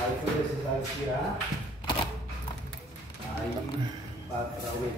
Aí foi necessário tirar. Aí.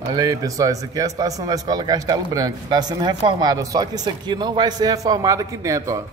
Olha aí, pessoal, isso aqui é a situação da Escola Castelo Branco. Está sendo reformada, só que isso aqui não vai ser reformado aqui dentro, ó.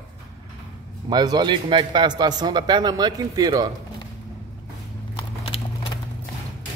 Mas olha aí como é que tá a situação da perna manca inteira, ó.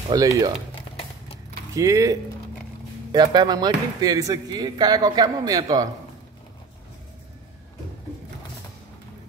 Olha aí, ó. Que é a perna manca inteira. Isso aqui cai a qualquer momento, ó.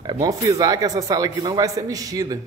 É bom frisar que essa sala aqui não vai ser mexida.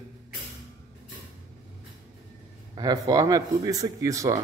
A reforma é tudo isso aqui só.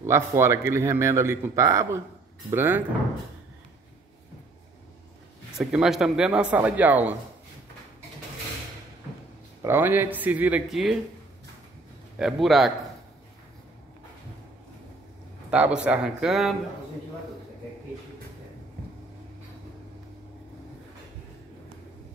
Lá fora, aquele remendo ali com tábua branca. Isso aqui nós estamos dentro da sala de aula. Para onde a gente se vira aqui é buraco. Tábua se arrancando.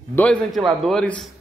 Dois ventiladores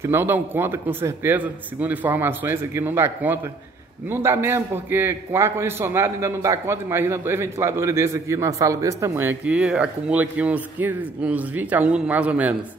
que não dão conta, com certeza, segundo informações aqui, não dá conta. Não dá mesmo, porque com ar-condicionado ainda não dá conta. Imagina dois ventiladores desses aqui numa sala desse tamanho. Aqui acumula aqui uns 15, uns 20 alunos mais ou menos.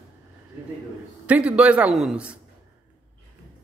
32. 32 alunos.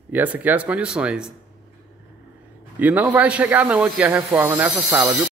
E essa aqui é as condições. E não vai chegar não aqui a reforma nessa sala, viu?